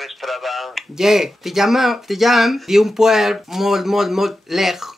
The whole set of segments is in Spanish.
vesprada. Je, te llama, te llama de un pueblo molt, molt, molt lejos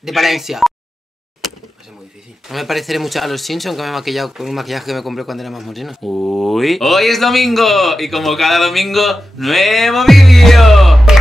de Valencia. Va a ser muy difícil. No me pareceré mucho a los Simpsons que me he maquillado con un maquillaje que me compré cuando era más moreno. Uy. Hoy es domingo y como cada domingo, nuevo vídeo.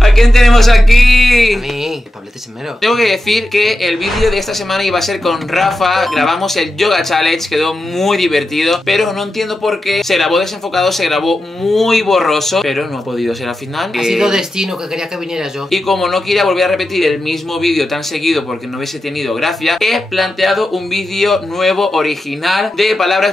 ¿A quién tenemos aquí? A mí, Pablete Semero. Tengo que decir que el vídeo de esta semana iba a ser con Rafa, grabamos el Yoga Challenge, quedó muy divertido, pero no entiendo por qué se grabó desenfocado, se grabó muy borroso, pero no ha podido ser al final. Ha Eh, sido destino que quería que viniera yo. Y como no quería volver a repetir el mismo vídeo tan seguido porque no hubiese tenido gracia, he planteado un vídeo nuevo, original, de palabras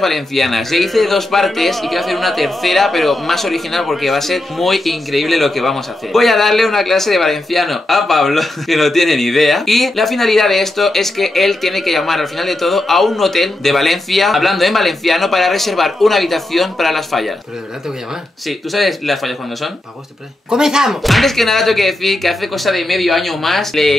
valencianas. Ya hice dos partes y quiero hacer una tercera, pero más original porque va a ser muy increíble lo que vamos a hacer. Voy a darle una clase de valenciano a Pablo, que no tiene ni idea. Y la finalidad de esto es que él tiene que llamar al final de todo a un hotel de Valencia, hablando en valenciano, para reservar una habitación para las fallas. Pero de verdad tengo que llamar. Sí, ¿tú sabes las fallas cuándo son? Pago este play. ¡Comenzamos! Antes que nada tengo que decir que hace cosa de medio año más le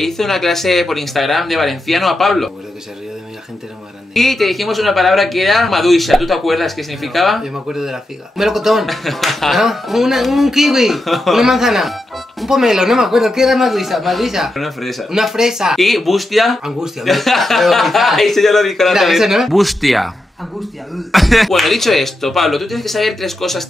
hice una clase por Instagram de valenciano a Pablo. Que se río de mí la gente era más grande. Y te dijimos una palabra que era maduisha. ¿Tú te acuerdas qué significaba? Yo me acuerdo de la figa. Un melocotón. ¿no? Una- un kiwi. Una manzana. Un pomelo. No me acuerdo. ¿Qué era Madrisa? Madrisa. Una fresa. Una fresa. Y bustia. Angustia. Pero Eso ya lo dijo la otra vez. no. Bustia. Angustia. Bueno, dicho esto, Pablo, tú tienes que saber tres cosas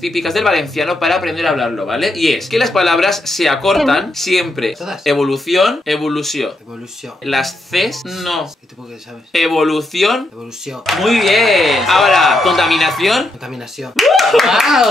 típicas del valenciano para aprender a hablarlo, ¿vale? Y es que las palabras se acortan siempre. Todas. Evolución, evolución. Evolución. Las Cs, no. ¿Y tú por qué sabes? Evolución. Evolución. Muy bien. Ahora, contaminación. Contaminación.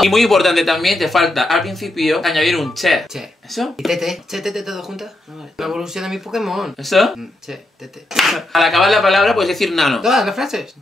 Y muy importante también, te falta al principio añadir un che. Che. ¿Eso? ¿Y tete? Che, tete, todo vale. La evolución de mi Pokémon. ¿Eso? Mm, Che, tete. Al acabar la palabra puedes decir nano. Todas las frases.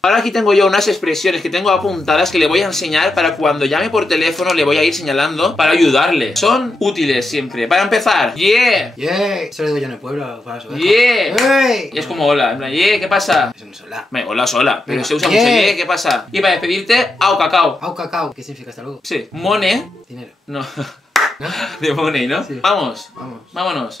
Ahora aquí tengo yo unas expresiones que tengo apuntadas que le voy a enseñar para cuando llame por teléfono le voy a ir señalando para ayudarle. Son útiles siempre. Para empezar, yeah, Yeah. Eso lo digo yo en el pueblo. Para su yeah. ¡Ey! Y es como hola, en plan, yeah, ¿qué pasa? Es hola. Me, hola sola, pero Venga, se usa yeah. mucho yeah, ¿qué pasa? Y para despedirte, au cacao. Au cacao. ¿Qué significa hasta luego? Sí, mone, Dinero. no, ¿No? de money, ¿no? Sí. Vamos, Vamos. vámonos.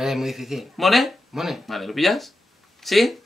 Es muy difícil. Mone, Mone. Vale, ¿lo pillas? ¿Sí?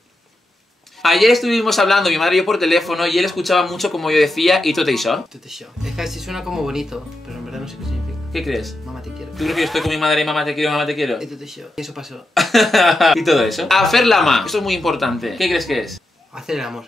Ayer estuvimos hablando, mi madre y yo por teléfono, y él escuchaba mucho como yo decía, y tú te hizo. Tete show. Es que así suena como bonito, pero en verdad no sé qué significa. ¿Qué crees? Mamá te quiero. ¿Tú crees que yo estoy con mi madre y mamá te quiero, mamá te quiero? Y tete show. Y eso pasó. y todo eso. Hacer lama. Esto es muy importante. ¿Qué crees que es? Hacer el amor.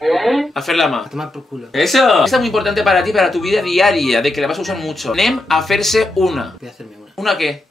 Hacer A lama. tomar por culo. Eso. Esto es muy importante para ti, para tu vida diaria, de que la vas a usar mucho. Nem, hacerse una. Voy a hacerme una. ¿Una qué?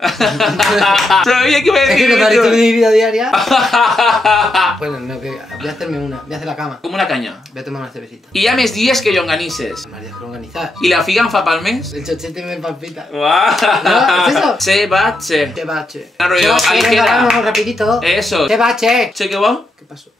Sabía que a Es que me parece eso. mi vida diaria. bueno, no, que voy a hacerme una. Voy a hacer la cama. Como una caña. Voy a tomar una cervecita. Y ya mes días que yo organices. María, que lo organizas. ¿Y la figan fa palmes? El chochete me palpita. ¡Guau! ¿No? ¿Es eso? Se bache. Te bache. Claro, Te yo, bache, aligera. rapidito. Eso. Te bache. ¿Che que vos? ¿Qué pasó?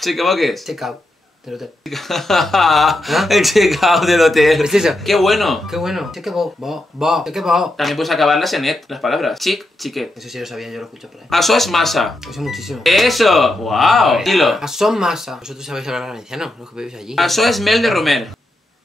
¿Che que vos qué es? Check out. Del hotel. El check-out del hotel. ¿Es eso? ¡Qué bueno! Qué bueno. Check vos. Vos. Vos. Check vos. También puedes acabarlas en et, las palabras. Chic, chique. Eso sí lo sabía, yo lo escucho por ahí. Aso es masa. Eso muchísimo. ¡Eso! ¡Wow! Dilo. Asón masa. Vosotros sabéis hablar valenciano, los que vivís allí. Aso es mel de romer.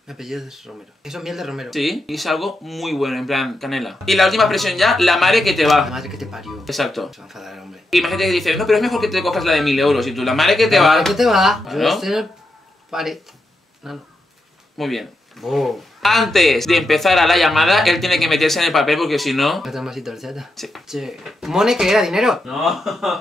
Mi apellido es Romero. Eso es miel de Romero. Sí, y es algo muy bueno, en plan canela. Y la última expresión ya, la mare que te La va. madre que te parió. Exacto. Se va a enfadar el hombre. Imagínate que dices, no, pero es mejor que te cojas la de mil euros. Y tú, la mare que te va. ¿Qué te va? Yo estoy en el pared. No, no. Muy bien. Oh. Antes de empezar a la llamada, él tiene que meterse en el papel porque si no. Me tomas masito de horchata. Sí. Che. Mone que era dinero. No.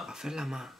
Hacerla más.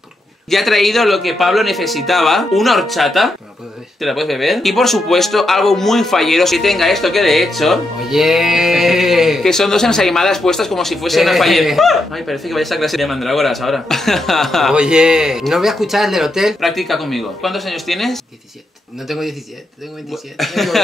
Por culo. Ya ha traído lo que Pablo necesitaba: una horchata. Me la puedo beber. Te la puedes beber. Y por supuesto, algo muy fallero que tenga esto que he hecho. Oye. Que son dos ensaimadas puestas como si fuese una Eh. fallera. Ay, parece que vayas a clase de mandrágoras ahora. Oye. No voy a escuchar el del hotel. Practica conmigo. ¿Cuántos años tienes? 17. No tengo 17, tengo 27.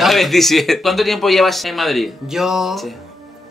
A 27. ¿Cuánto tiempo llevas en Madrid? Yo. Sí.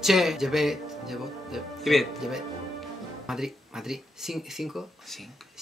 Che. Llevé. Llevo. lle- Qué bien. Llevé. Madrid. Madrid. Cin- Cinco.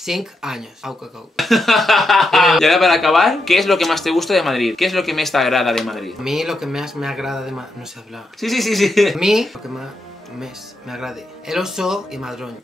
Sí. Cinco años. Au, cacao. y ahora para acabar, ¿qué es lo que más te gusta de Madrid? ¿Qué es lo que más te agrada de Madrid? A mí lo que más me agrada de Madrid. No sé hablar. Sí, sí, sí, sí. A mí lo que más me, me agrade. El oso y madrón.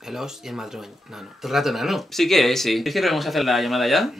El os y el madrón. Nano. Todo el rato nano. Sí que es, sí. ¿Es que vamos a hacer la llamada ya?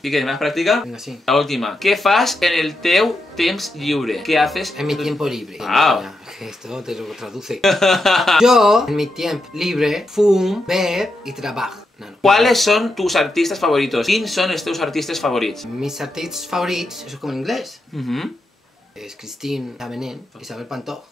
¿Y qué? ¿Más práctica? Venga, sí. La última. ¿Qué fas en el teu temps lliure? ¿Qué haces? En mi tiempo libre. Wow. Esto te lo traduce. Yo, en mi tiempo libre, fum, beb y trabajo. Nano. ¿Cuáles son tus artistes favoritos? ¿Quién son estos artistes favoritos? Mis artistas favoritos, eso como en inglés, Ujú. es Christine Tabenen, Isabel Pantoja,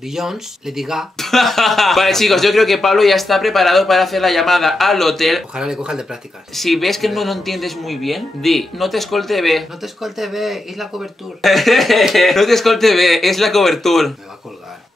Jones, Lady Gaga. vale chicos, yo creo que Pablo ya está preparado para hacer la llamada al hotel. Ojalá le coja el de prácticas. Si ves que no lo entiendes muy bien, di, no te escolte bé. No te escolte bé, és la cobertura. no te escolte bé, és la cobertura. Me va a colgar.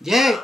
Yeah,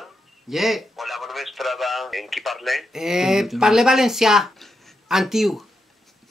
yeah. Hola, bona vesprada. En qui parlé? Eh, parle valencià, antiu.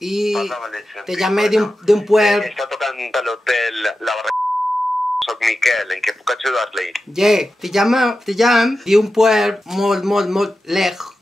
I Parla valencià. te llamé de un, de un pueblo. Està tocant a l'hotel La Barra... Soc Miquel, en què puc ajudar-li? Yeah, te llamo, te llamo de un pueblo molt, molt, molt lejos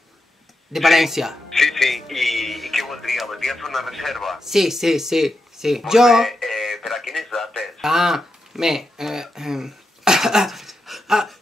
de València. Sí, sí. I, i què voldria? Voldria fer una reserva? Sí, sí, sí, sí. Molt Jo... Bé, eh, per a quines dates? Ah, me... Eh, eh,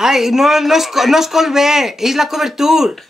Ai, no, no, es, no es col bé, és la cobertura.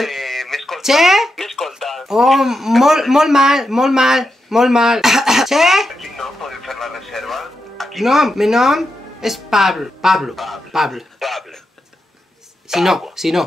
Eh, M'escolta? Che? M'escolta? Oh, molt, molt mal, molt mal, molt mal. Che? Quin nom podem fer la reserva? Aquí. No, mi nom és Pablo. Pablo. Pablo. Pablo. Si no, si no.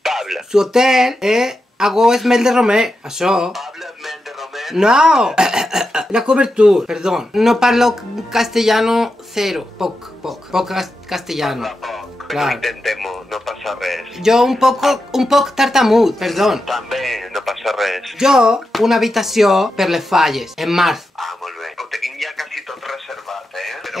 Pablo. Su hotel és Agó Esmel de Romer. Això. Pablo Mende Romer. No! La cobertura, perdón. No parlo castellano cero. Poc, poc. Poc cas- castellano. Poc. No intentem-ho, no passa res. Jo un poco, un poc tartamut, perdón. També no passa res. Jo, una habitació per les falles, en març. Ah, molt bé. Ho tenim ja quasi tot reservat, eh? Però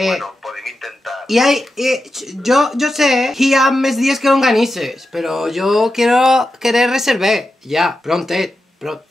Eh. bueno, podem intentar. Y hay, y yo, yo sé que hay más días que organices, pero yo quiero querer reservar. Ya, prontet,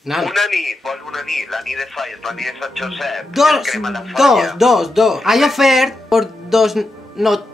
nada. Una nit, vol una nit, la nit de falles, la nit de Sant Josep. Dos, crema la dos, falla. dos, dos. Hay oferta por dos noches.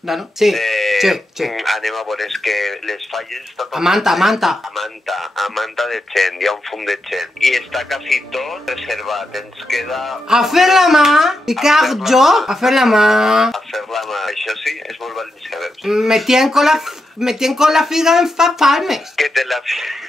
No, no? Sí, Eh, sí, sí. mm, Anem a veure, és que les falles tot... A Manta, a Manta. A Manta, a Manta de gent, hi ha un fum de gent. I està quasi tot reservat, ens queda... A fer la mà, i hago jo? A fer la mà. A fer la mà, això sí, és molt valencià, veus? Me tienen con la, me tienen con la figa en fa palmes. Que te la... fi-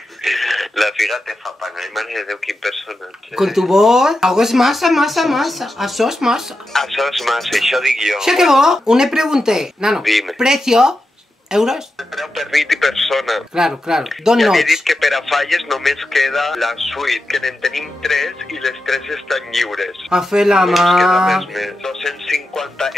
La figa te fa pagar, mare de Déu, quin personatge. Con tu voz, algo es masa, masa, masa. Això és massa. Això és massa, això dic jo. Sé que vos, una pregunté, nano. Dime. Precio, euros. Preu per nit i persona. Claro, claro. Dos Ja noches. dit que per a falles només queda la suite, que n'en tenim tres i les tres estan lliures. A fer la No ens queda mà. res més. 250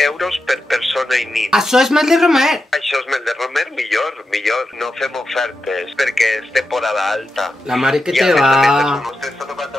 euros per persona i nit. Això és mel de Romer. Això és mel de Romer, millor, millor. No fem ofertes perquè és temporada alta. La mare que I te va.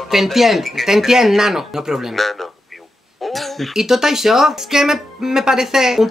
el T'entien, i t'entien, nano. No problema. Nano, Y tot això es que me, me parece un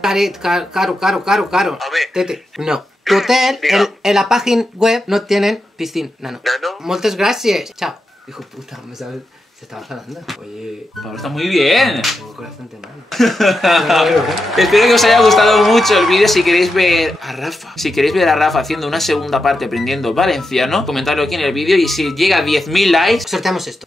caret, car- caro, caro, caro, caro. A ver. Tete, no. Tu hotel, Diga. en, la página web no tienen piscina, nano. Nano. Muchas gracias. Chao. Hijo puta, me sabe, se estaba jalando. Oye, Pablo está muy bien. tengo corazón mano. Espero que os haya gustado mucho el vídeo. Si queréis ver a Rafa, si queréis ver a Rafa haciendo una segunda parte aprendiendo valenciano, comentadlo aquí en el vídeo. Y si llega a 10.000 likes, Sorteamos esto.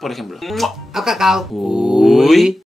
por ejemplo. A cacao. Uy.